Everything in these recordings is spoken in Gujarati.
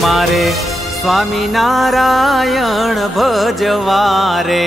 મારે સ્વામિનારાયણ ભજવારે.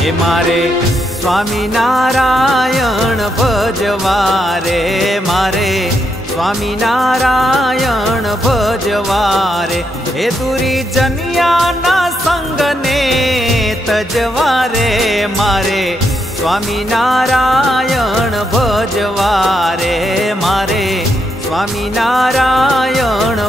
હે મારે સ્વામિનારાયણ ભજવારે. મારે સ્વામિનારાયણ ભજવારે. હે દુરી જનિયાના સંગને તજવારે. મારે સ્વામિનારાયણ ભજવારે મારે. સ્વામિનારાયણ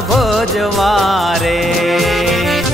ભજવારે. હે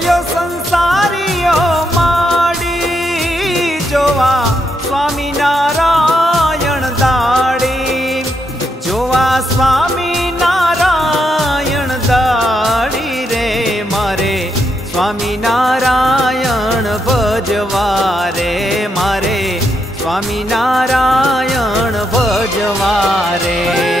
ભજવારે હે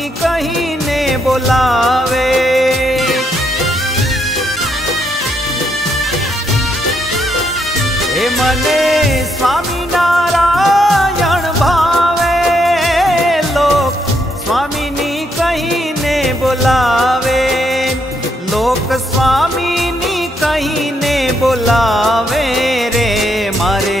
બોલાવે રે મારે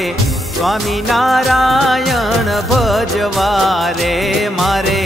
સ્વામિનારાયણ ભજવારે મારે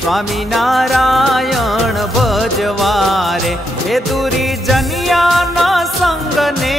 સ્વામિનારાયણ ભજવારે એ દુરી જનિયાના સંગને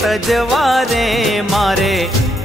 તજવારે મારે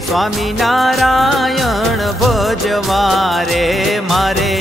સ્વામિનારાયણ ભજવારે મારે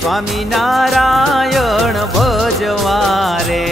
સ્વામિનારાયણ ભજવારે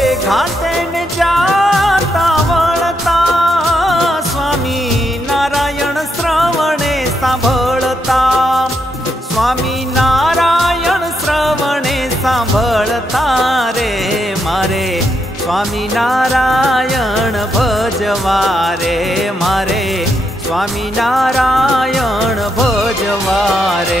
સ્વામિનારાયણ ભજવારે મારે સ્વામિનારાયણ ભજવારે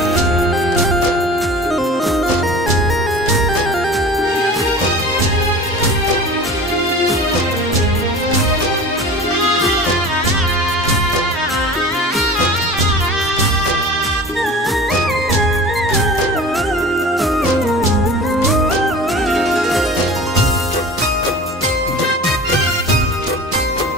હે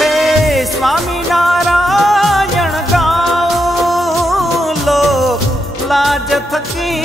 हे स्वामी नारायण गो लो लनोक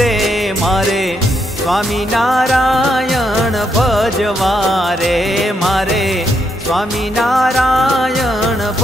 लीनरे स्वामी नारायणज मे मरे स्वामी नारायणज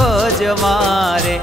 मरे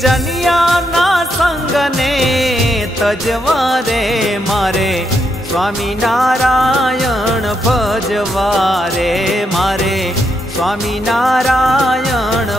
जनिया ना संगने जे मा स्वामी नारायण जवारे मरे स्वामी नारायण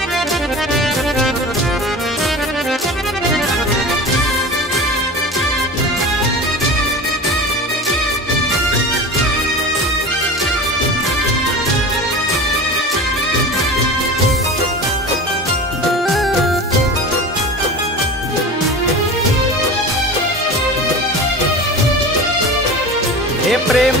प्रेम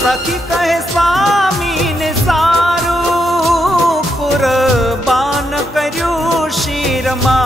सखि कामि सारु कुरबान् कु शिरमा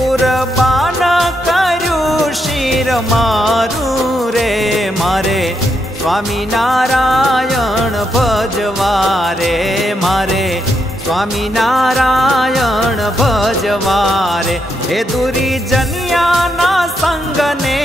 કુરબાન કર્યું શિર મારું રે મારે. સ્વામી નારાયણ ભજવા રે મારે. સ્વામી નારાયણ ભજવા રે હે દુરી જનિયાના સંગને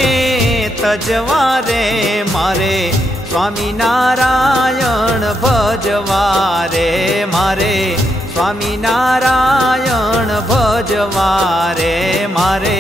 તજવા રે મારે. સ્વામી નારાયણ ભજવા રે મારે. સ્વામી નારાયણ ભજવા રે મારે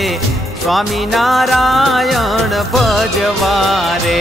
સ્વામી નારાયણ ભજવા રે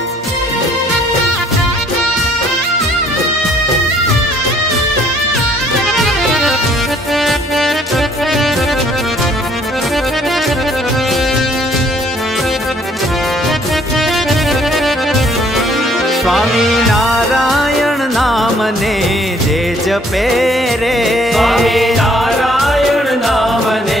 સ્વામી નારાયણ નામને જે જપે રે. સ્વામી નારાયણ નામને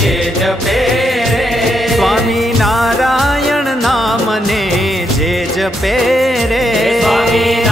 જે જપે રે. સ્વામી નારાયણ નામને જે જપે રે. સ્વામી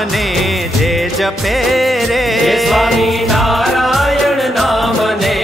નામને જે જપે રે. સ્વામી નારાયણ નામને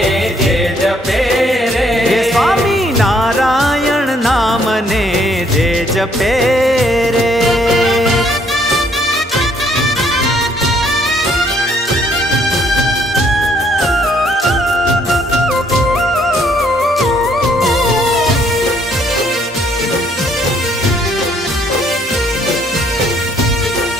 જે જપે રે. સ્વામી નારાયણ નામને જે જપે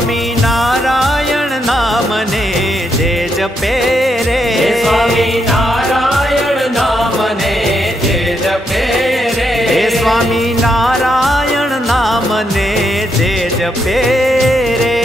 સ્વામી નારાયણ નામને જે જપે રે સ્વામી નારાયણ નામને જે જપે રે હે સ્વામી નારાયણ નામને જે જપે રે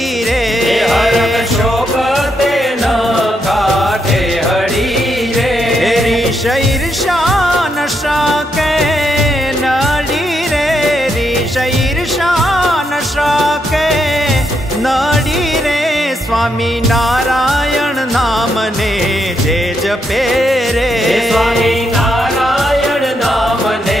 જપે રે સ્વામી નારાયણ નામને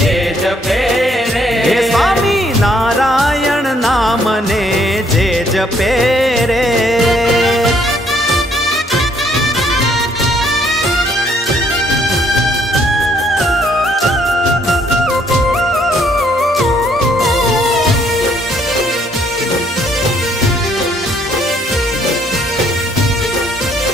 જે જપે રે સ્વામી નારાયણ નામને જે જપે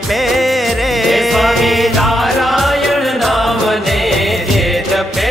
જે જપે રે હે સ્વામી નારાયણ નામને જે જપે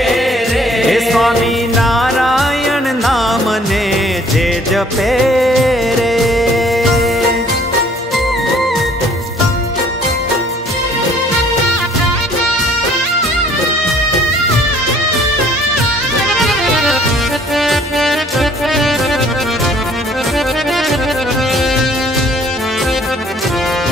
રે હે સ્વામી નારાયણ નામને જે જપે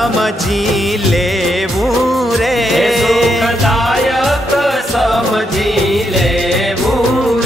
समझी लेवू रे। सुखदायक समझी लेवू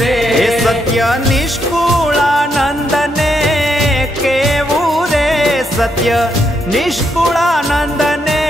रे। सत्य निष्कुळाने केवू रे। सत्य निष्कुळाने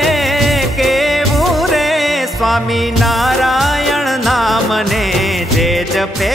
केवू रे। स्वामी नारायण नामने जे जपे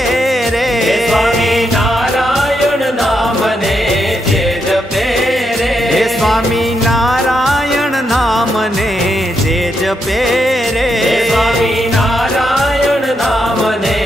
रे स्वामी नारायण नामने जे जपे रे स्वामी નામને જે જપે રે. સ્વામી નારાયણ નામને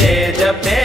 જે જપે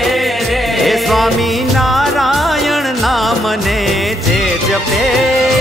રે. સ્વામી નારાયણ નામને જે જપે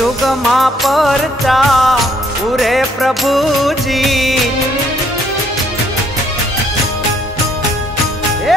કળિયુગમાં પરચા પૂરે પ્રભુજી.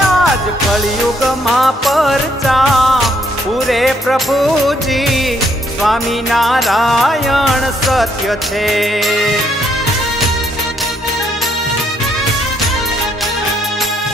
આજ કળિયુગમાં પરચા પૂરે પ્રભુજી. સ્વામી નારાયણ સત્ય છે.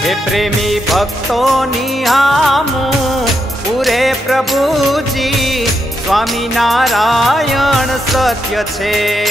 હે પ્રેમી ભક્તોની નિહામું પૂરે પ્રભુજી. સ્વામી નારાયણ સત્ય છે.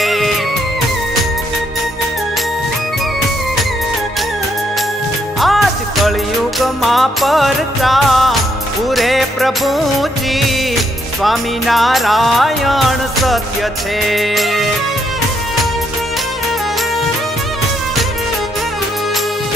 આજ કળિયુગમાં પરચા પૂરે પ્રભુજી સ્વામી નારાયણ સત્ય છે.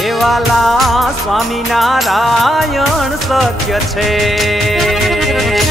દેવાલા સ્વામી નારાયણ સત્ય છે.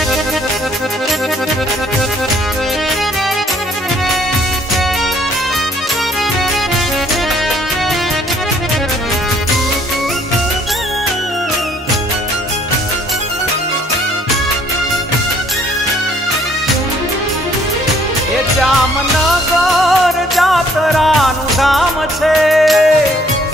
જામનગર જાતરાનું ધામ છે.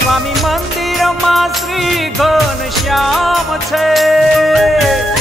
સ્વામી મંદિરમાં શ્રી ઘન શ્યામ છે.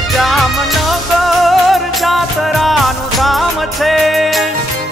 જામનગર જાતરાનું ધામ છે.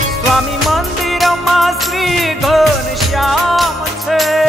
સ્વામી મંદિરમાં શ્રી ઘન શ્યામ છે.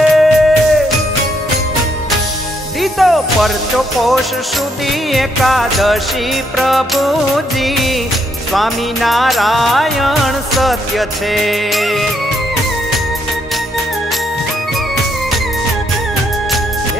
દીધો પરચો કોષ સુધી એકાદશી પ્રભુજી, સ્વામી નારાયણ સત્ય છે.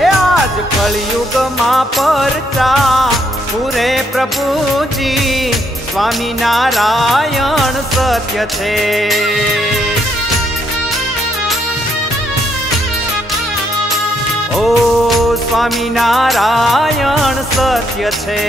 આજ કળિયુગમાં પરચા પૂરે પ્રભુજી સ્વામી નારાયણ સત્ય છે. ઓ સ્વામી નારાયણ સત્ય છે.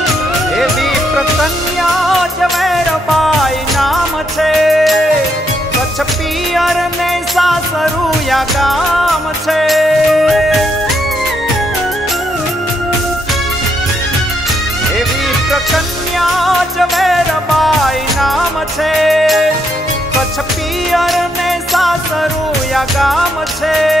સાસરુયા ગામ છે.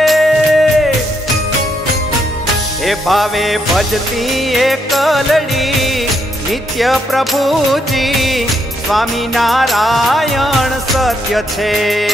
એ ભાવે ભજતી એ કલડી નિત્ય પ્રભુજી સ્વામી નારાયણ સત્ય છે.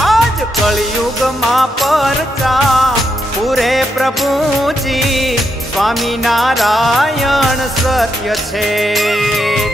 આજ કળિયુગમાં પરચા પૂરે પ્રભુજી સ્વામી નારાયણ સત્ય છે.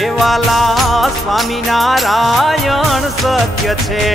એવાલા સ્વામિનારાયણ સત્ય છે.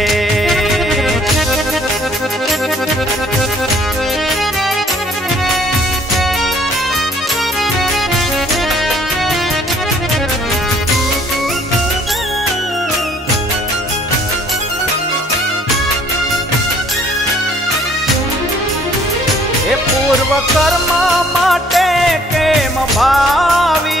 પૂર્વ કર્મ માટે કેમ ભાવી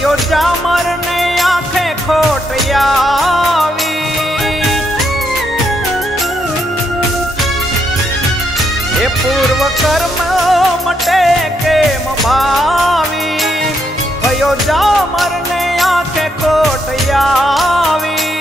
થયો જામર ને આંખે ખોટ આવી. એ પૂર્વ કર્મ મટે કેમ ભાવી? થયો જામર ને આંખે ખોટ આવી.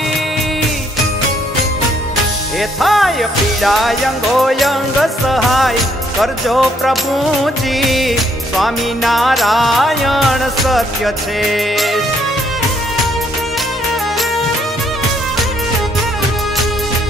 એ થાય પીડા અંગો અંગ સહાય. કરજો પ્રભુજી સ્વામી નારાયણ સત્ય છે.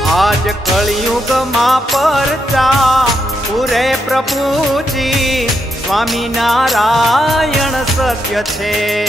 આજ કળિયુગમાં પરચા પૂરે પ્રભુજી સ્વામી નારાયણ સત્ય છે.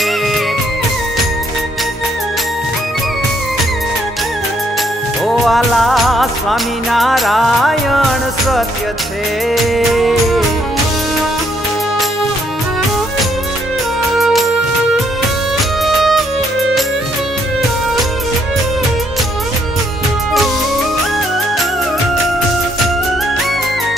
ઓ આલા સ્વામી નારાયણ સત્ય છે.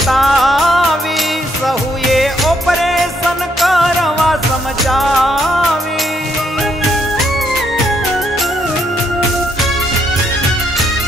બતાવી સહુએ ઓપરેશન કરવા સમજાવી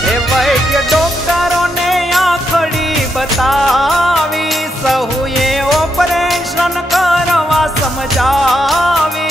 એ વૈદ્ય ડોક્ટરોને આંખડી બતાવી સહુએ ઓપરેશન કરવા સમજાવી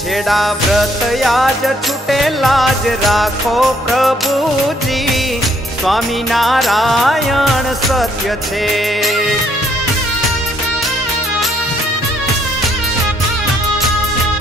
છેડા વ્રત યાજ છૂટેલા જ રાખો પ્રભુજી. સ્વામી નારાયણ સત્ય છે.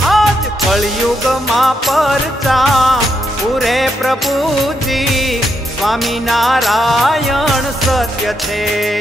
આજ કળિયુગમાં પરચા પૂરે પ્રભુજી સ્વામી નારાયણ સત્ય છે.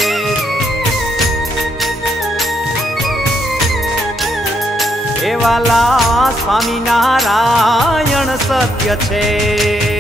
એવાલા સ્વામી નારાયણ સત્ય છે.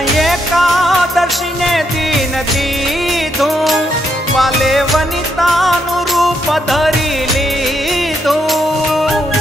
એકાદશીને દિન દીધું. વાલે વનિતાનું રૂપ ધરી લીધું.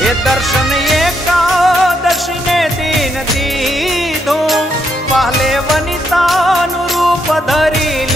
એ દર્શન એકાદશીને દિન દીધું. વાલે વનિતાનું રૂપ ધરી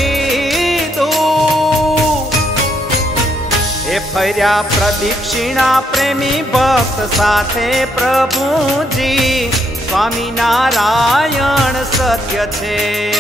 ફર્યા પ્રદક્ષિણા પ્રેમી ભક્ત સાથે પ્રભુજી. સ્વામિનારાયણ સત્ય છે.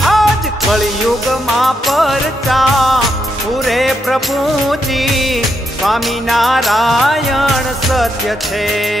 આજ કળિયુગમાં પરચા પૂરે પ્રભુજી. સ્વામિનારાયણ સત્ય છે.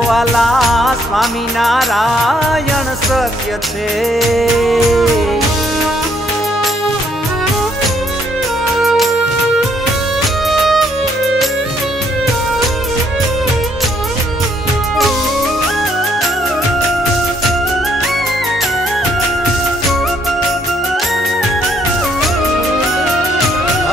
વાલા સ્વામિનારાયણ સત્ય છે.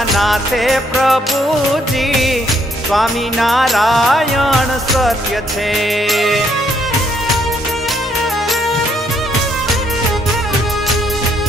દીનાનાથે પ્રભુજી સ્વામિનારાયણ સત્ય છે.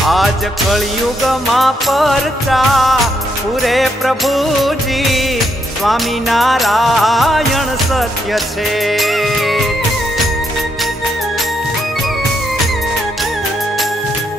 આજ કળિયુગમાં પરચા પૂરે પ્રભુજી સ્વામિનારાયણ સત્ય છે.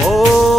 ઓ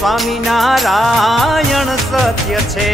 સ્વામિનારાયણ સત્ય છે.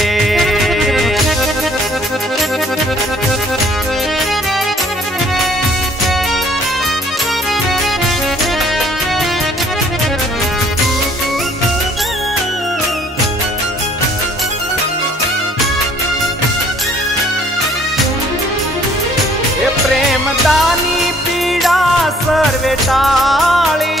પ્રેમદાની પીડા સર્વે ટાળી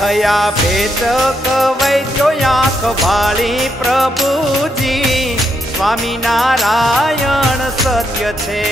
થયા ભેદ કવઈ જોયા કભાળી પ્રભુજી, સ્વામિનારાયણ સત્ય છે.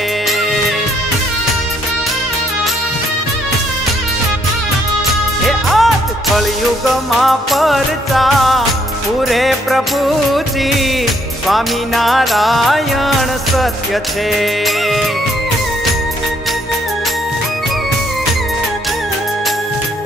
આજ કળિયુગમાં પરચા પૂરે પ્રભુજી, સ્વામિનારાયણ સત્ય છે.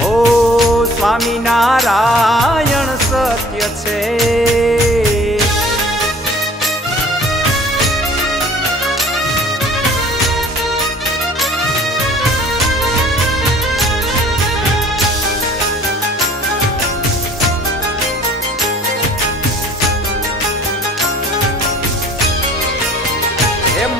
ઓ સ્વામિનારાયણ સત્ય છે.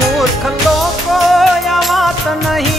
મૂર્ખ લોકો આ વાત નહીં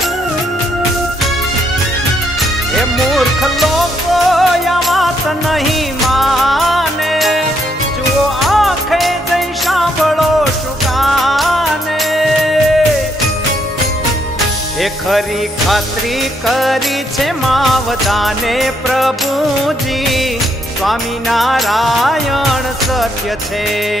ખરી ખાતરી કરી છે માવતાને પ્રભુજી. સ્વામિનારાયણ સત્ય છે.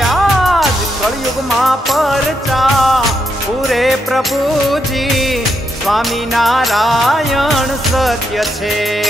આજ કળયુગમાં પરચા પૂરે પ્રભુજી. સ્વામિનારાયણ સત્ય છે.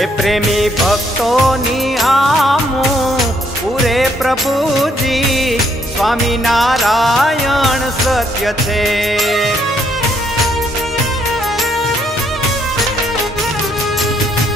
હે પ્રેમી ભક્તોની આમું પૂરે પ્રભુજી, સ્વામિનારાયણ સત્ય છે.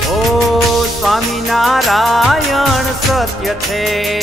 ઓ સ્વામિનારાયણ સત્ય છે.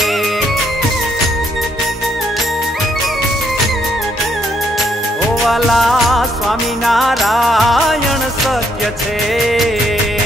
વાલા સ્વામિનારાયણ સત્ય છે.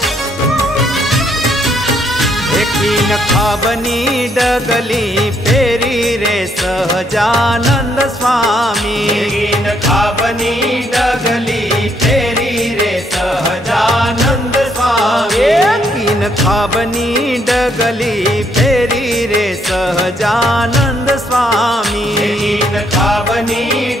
ખાબની ડગલી ફેરી રે સહજાનંદ સ્વામી. ખાબની ડગલી ફેરી રે સહજાનંદ સ્વામી. ખાબની ડગલી ફેરી રે સહજાનંદ સ્વામી. ગીન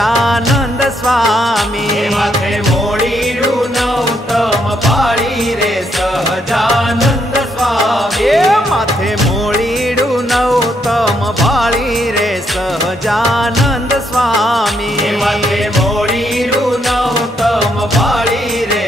સહજાનંદ સ્વામી માથે મોડીડું નવતમ પાળી રે સહજાનંદ સ્વામી માથે મોળીડું નવતમ પાળી રે સહજાનંદ સ્વામી માથે મોડીડું નવતમ પાળી રે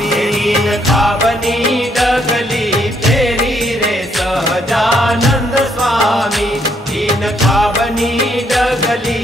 स्वामी खावनी डगली फेरि रे सहजानन्द स्वामी। दीन खावनी डगली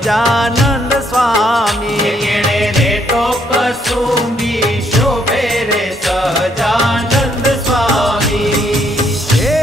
સહજાનંદ સ્વામી કેળે રેટો કસુંબી શોભે રે સહજાનંદ સ્વામી એ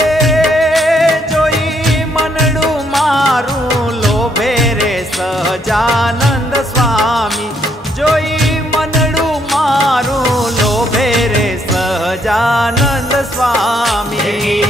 જોઈ મનડું મારું લોભે રે સહજાનંદ સ્વામી જોઈ મનડું મારું લોભે રે સહજાનંદ સ્વામી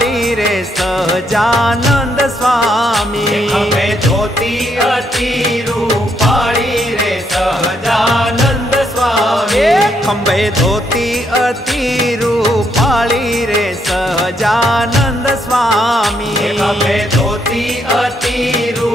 ळीरे सहजान स्वामी। ज्योति अति रूपाळी रे सहजान स्वामी। अम्बे धोती रूपाळी रे सहजान स्वामी। लम्भे धोती रूप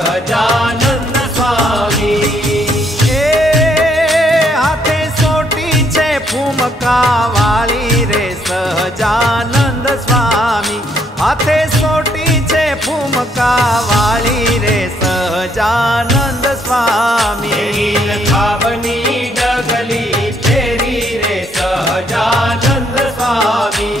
વાળી રે સહજાનંદ સ્વામી હાથે સોટી છે ફૂમકા વાળી રે સહજાનંદ સ્વામી નીલ ખાબની ડગલી ફેરી રે સહજાનંદ સ્વામી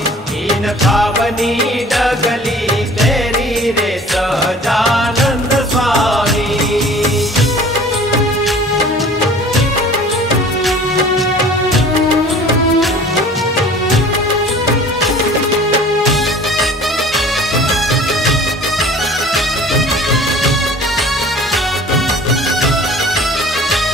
નીલ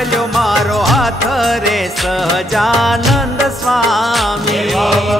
ચાલ્યો મારો હાથ રે સહજાનંદ સ્વામી.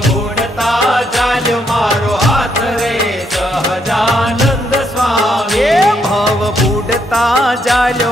બુડતા ચાલ્યો મારો હાથ રે સહજાનંદ સ્વામી. ભવ બુડતા ચાલ્યો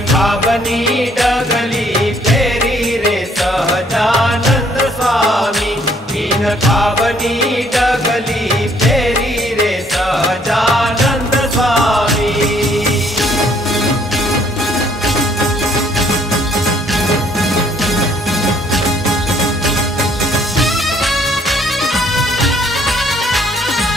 खावनी डगली फेरी रे ीलिरे सहजान स्वामीहीट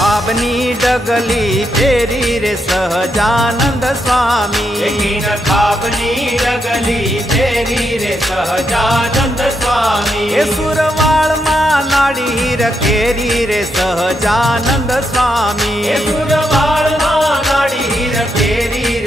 ખાબની ડગલી ફેરી રે સહજાનંદ સ્વામી. ખાબની ડગલી ફેરી રે સહજાનંદ સ્વામી. એ સુરવાળમાં નાડી રખેરી રે સહજાનંદ સ્વામી. એ સુરવાળમાં નાડી ફેરી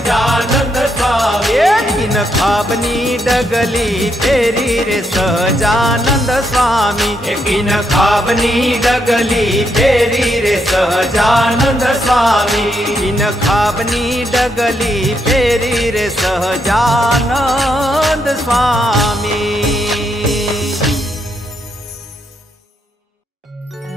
રે સહજાનંદ સ્વામી ખાબની ડગલી ફેરી રે સહજાનંદ સ્વામી એકીન ખાબની ડગલી ફેરી રે સહજાનંદ સ્વામી કિન ખાબની ડગલી ફેરી રે સહજાનંદ સ્વામી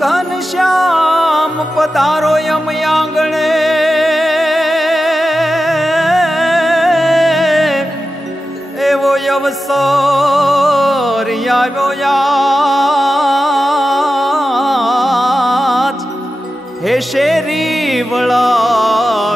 ઘનશ્યામ પધારો યમ આંગણે ोरिया गो हे शेरि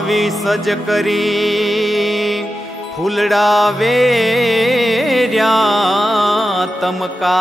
वी सजकी फुलडा वेर्यामका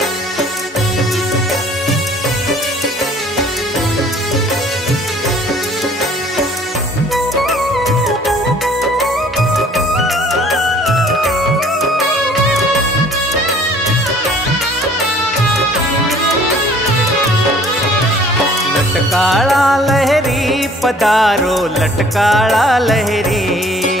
પધારો લટકાળા લહેરી.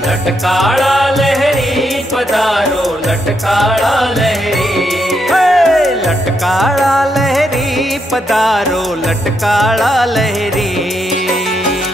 લટકાળા લહેરી પધારો લટકાળા લહેરી! લટકાળા લહેરી પધારો લટકાળા લહેરી.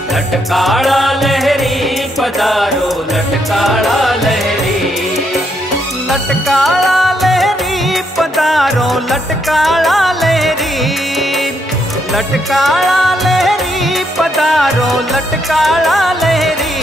લટકાળા લહેરી પધારો લટકાળા લહેરી. લટકાળા લહેરી પધારો લટકાળા લહેરી. લટકાળા લહેરી પધારો લટકાળા લહેરી.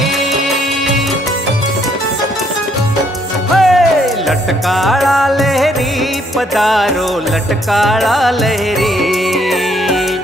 હે! લટકાળા લહેરી પધારો લટકાળા લહેરી.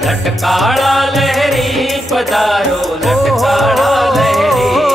લટકાળા લહેરી પધારો લટકાળા લહેરી.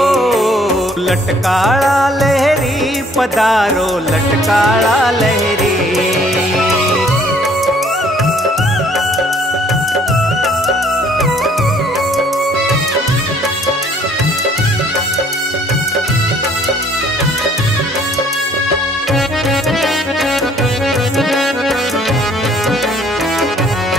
લટકાળા લહેરી પધારો લટકાળા લહેરી.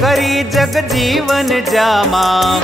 પ્રીત કરી જગજીવન જામા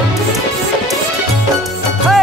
હે!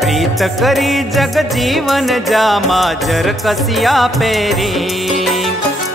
પ્રીત કરી જગજીવન જામા જર કસિયા પહેરી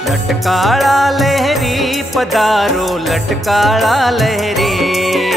લટકાળા લહેરી પધારો લટકાળા લહેરી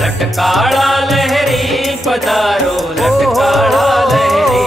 લટકાળા લહેરી પધારો લટકાળા લહેરી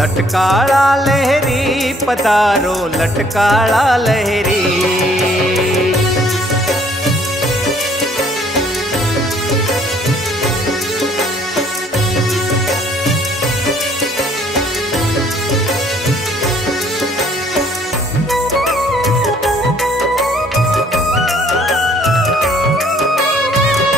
લટકાળા લહેરી પધારો લટકાળા લહેરી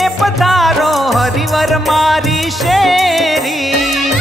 બેસીને પધારો હરિવર મારી શેરી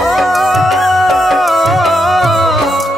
ઓ,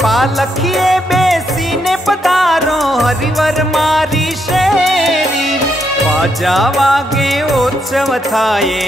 પાલખીએ બેસીને પધારો હરિવર મારી શેરી વાજા વાગે ઉત્સવ થાય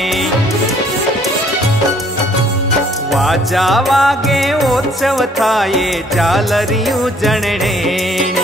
વાજા વાગે ઉત્સવ થાય ચાલરિયું જણણેણી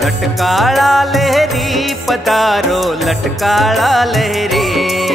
લટકાળા લહેરી પધારો લટકાળા લહેરી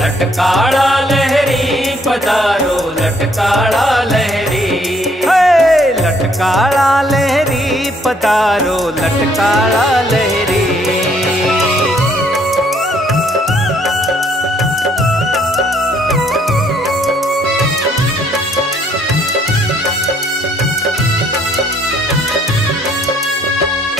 લટકાળા લહેરી પધારો લટકાળા લહેરી! લટકાળા લહેરી પધારો લટકાળા લહેરી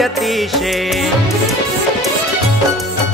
આનંદ યતિશે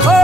ઓ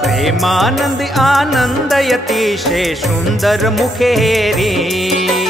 પ્રેમાનંદ આનંદ યતિશે સુંદર મુખેરી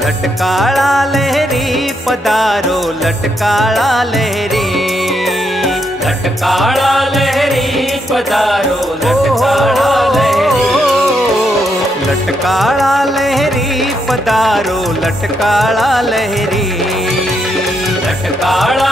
લટકાળા લહેરી પધારો લટકાળા લહેરી લટકાળા લહેરી પધારો લટકાળા લહેરી લટકાળા લહેરી પધારો લટકાળા લહેરી લટકાળા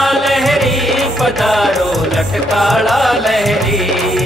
પધારો લટકાળા લહેરી!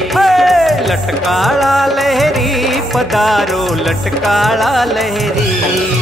લટકાળા લહેરી પધારો લટકાળા લહેરી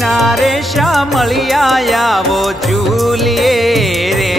ભીના રે શ્યામળી આયાવો ઝૂલીએ રે.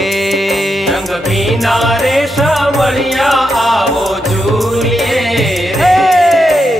રંગ ભીના રે શામળિયા આવો ઝૂલીએ! રે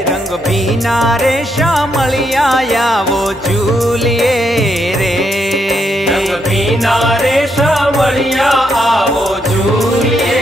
રંગ કિનારે રે શ્યામળી આયાવો ઝૂલીએ રે. રંગ ભીના રે આવો ઝૂલીએ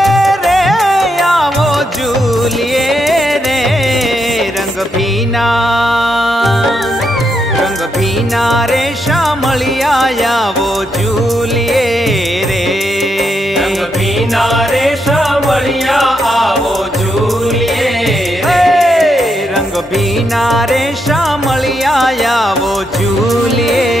ભીના રે શામળી આયાવો ઝૂલીએ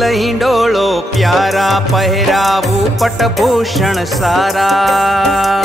ફૂલ ડોળો પ્યારા પહેરાવું પટભૂષણ સારા.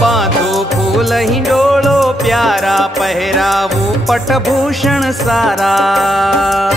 બાંધો ફૂલ હિંડોળો પ્યારા પહેરાવું પટભૂષણ સારા.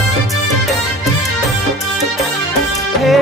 હે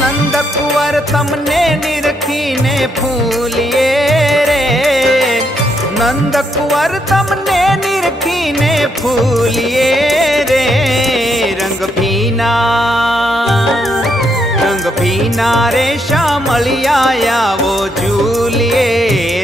નંદકુંવર, તમને નિરખીને ફૂલીએ રે નંદકુંવર તમને નિરખીને ફૂલીએ રે રંગ ભીના રંગ ભીના રે શામળી આયાવો ઝૂલીએ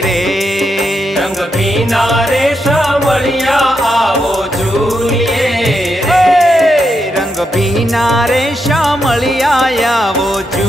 રે રંગ ભીના રે શામળિયા આવો ઝૂલીએ રે હે! રંગ ભીના રે શામળી આયાવો ઝૂલીએ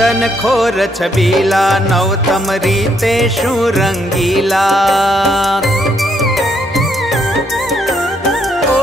ચંદન ખોર છબીલા નવતમ રીતે શું રંગીલા? ઓ,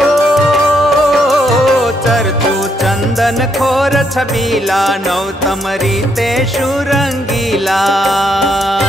ચરચું ચંદન ખોર છબીલા નવતમ રીતે શું રંગીલા?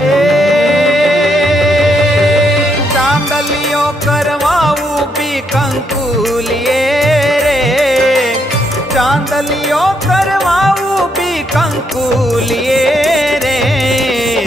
એ ચાંદલિયો કરવા ઊભી કંકુલીએ રે ચાંદલિયો કરવા ઊભી કંકુલીએ રે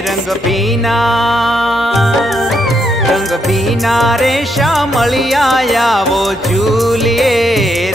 રંગ ભીના રંગ ભીના રે શામળી આયાવો ઝૂલીએ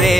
રે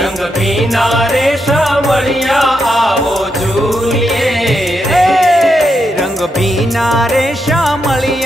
રંગ ભીના રે શામળિયા આવો ઝૂલીએ રે રે રંગ ભીના રે શામળી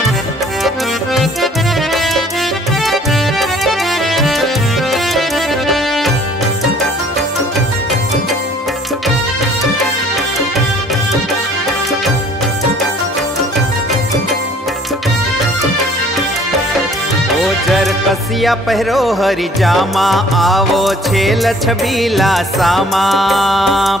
કસિયા પહેરો હરિજામાં, આવો છે લછબીલા સામા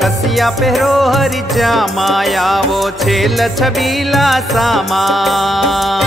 કસિયા પહેરો હરી જામા આવો છે લછબીલા સામા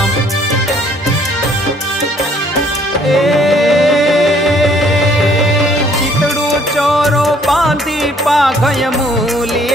ચિતડું ચોરો બાંધી પાઘય મૂલીએ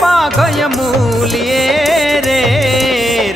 બાંધી પાઘય મૂલીએ રે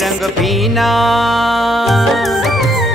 રંગ ભીના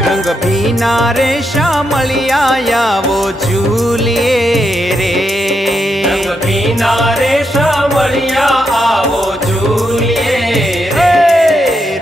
રંગ ભીના રે શામળી આયાવો ઝૂલીએ રે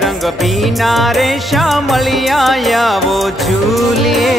રંગ ભીના રે શામળિયા આવો ઝૂલીએ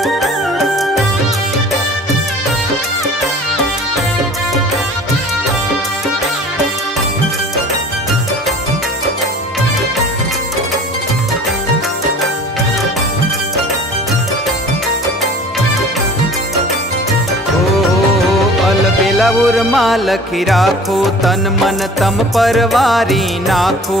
લવુરમાં લખી રાખો, તન મન તમ પરવારી નાખો.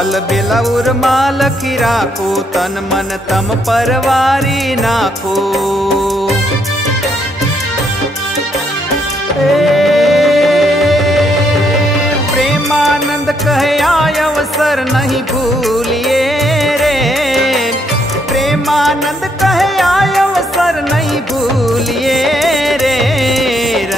અલ બેલાઉરમાં લખી રાખો, તન મન તમ પરવારી નાખો.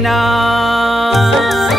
પીના.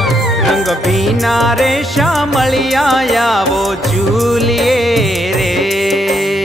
રંગ પીના રે શામળિયા આવો ઝૂલીએ રે.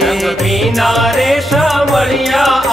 રંગ પીના રે શામળિયા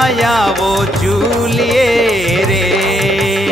माया वो झूलिए रे।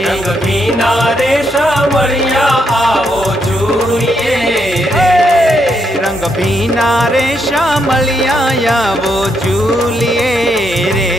रंग बीना रे सावरिया आओ झूलिए रे। रंग बीना रे श्यामलिया या वो झूलिए रे।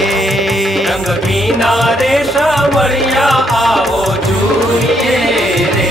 रंग बीना रे सावरिया आओ झूलिए रे।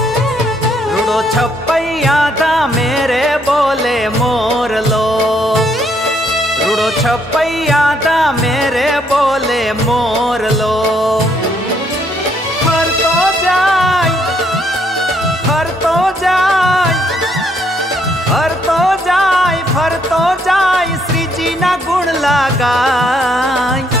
ગાય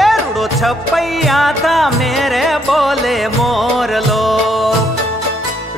એ રૂડો છપૈયા તા મેરે બોલે મોરલો.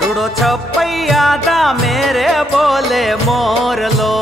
રૂડો છપૈયા તા મેરે બોલે મોરલો.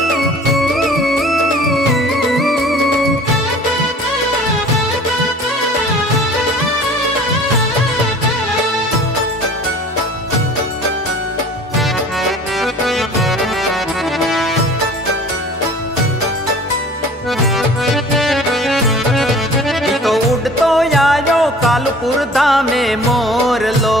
કાલપુર ધામે મોર લો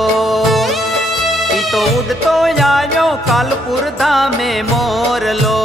ઈ તો ઉડતો આયો કાલપુર ધામે મોર લો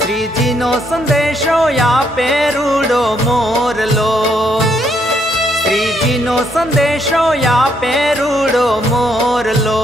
શ્રીજીનો સંદેશો આપે રૂડો મોર લો શ્રીજીનો સંદેશો આપે રૂડો મોર લો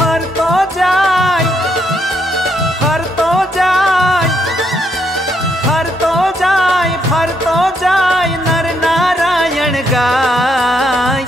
હરતો જાય ફરતો જાય ફરતો જાય ફરતો જાય નર નારાયણ ગાય.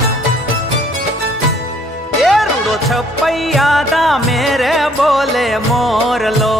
એ રૂડો છપૈયા તા મેરે બોલે મોરલો.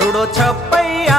રૂડો છપૈયા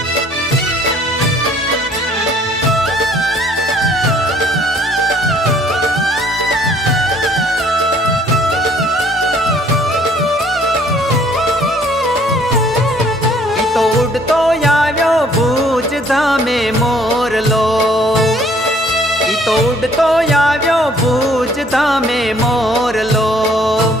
ભુજ ધામે મોર લો.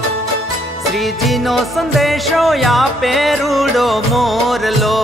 શ્રીજીનો સંદેશો આપે રૂડો મોર લો.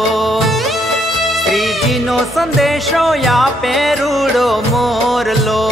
શ્રીજીનો સંદેશો આપે રૂડો મોર લો.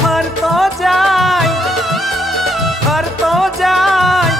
ફરતો જાય ફરતો જાય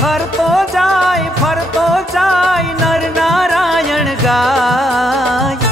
ફરતો જાય ફરતો જાય નર નારાયણ ગાય.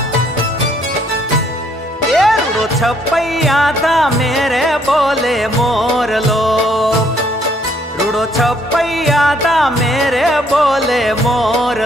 છપૈયા તા મેરે બોલે મોરલો રૂડો છપૈયા તા મેરે બોલે મોર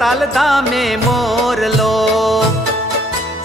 વડતાલ ધામે મોર લો.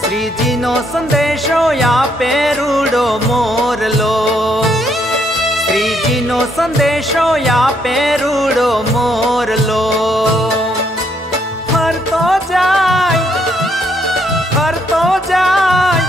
શ્રીજીનો સંદેશો આપે રૂડો મોર લો. શ્રીજીનો સંદેશો આપે રૂડો મોર લો. ફરતો જાય ફરતો જાય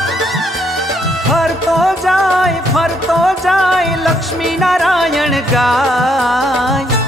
ફરતો જાય ફરતો જાય લક્ષ્મી નારાયણ ગાય.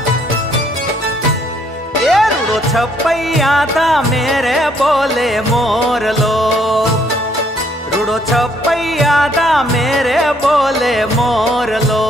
એ રૂડો છપૈયા તા મેરે બોલે મોરલો. રૂડો છપૈયા તા મેરે બોલે મોરલો.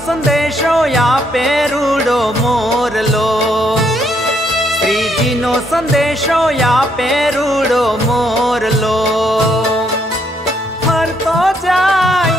સંદેશો આપે રૂડો મોરલો શ્રીજીનો સંદેશો આપે રૂડો મોરલો ફરતો જાય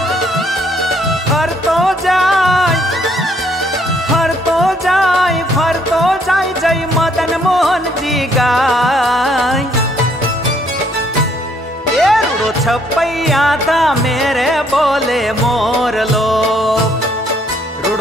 ફરતો જાય ફરતો જાય ફરતો જાય જય મદન મોહનજી ગાય એ રૂડો છપૈયા તા મેરે બોલે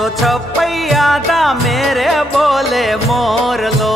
મોરલો રૂડો છપૈયા તા મેરે બોલે મોરલો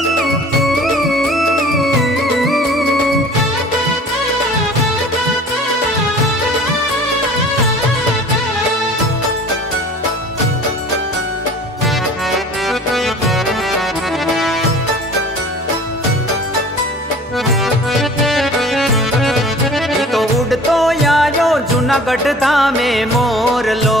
જુનાગઢ ધામે મોરલો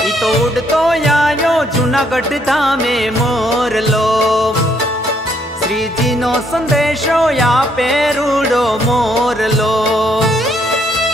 ઈ તો ઉડતો આવ્યો જુનાગઢ ધામે મોરલો શ્રીજીનો સંદેશો આપે રૂડો મોરલો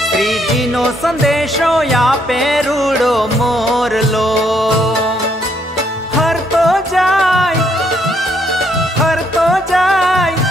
શ્રીજીનો સંદેશો આપે રૂડો મોરલો ફરતો જાય ફરતો જાય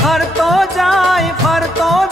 ફરતો જાય ફરતો જાય જય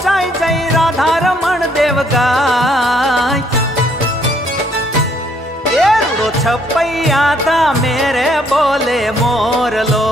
છપૈયા તા મેરે બોલે મોરલો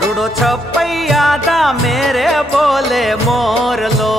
રૂડો છપૈયા તા મેરે બોલે મોરલો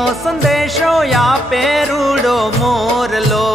શ્રીજીનો સંદેશો આપે રૂડો મોરલો.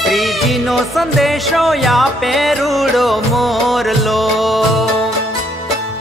શ્રીજીનો સંદેશો આપે રૂડો મોરલો.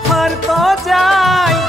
ફરતો જાય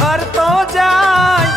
ફરતો જાય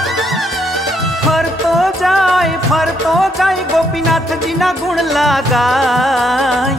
ફરતો જાય ફરતો જાય, ગોપીનાથજીના ગુણ લાગાય.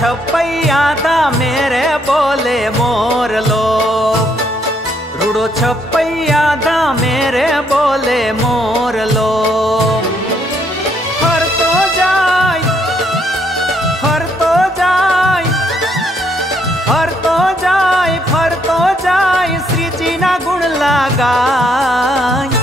છપૈયા તા મેરે બોલે મોરલો. રૂડો છપૈયા તા મેરે બોલે મોરલો ફરતો જાય ફરતો જાય ફરતો જાય ફરતો જાય શ્રીજીના ગુણ લાગાય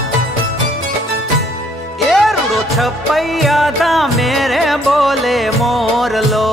એ રૂડો છપૈયા તા મેરે બોલે મોરલો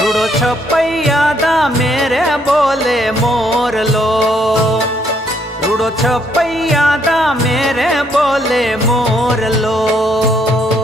રૂડો છપૈયા દા મેરે બોલે મોરલો. રૂડો છપૈયા દા મેરે બોલે મોરલો.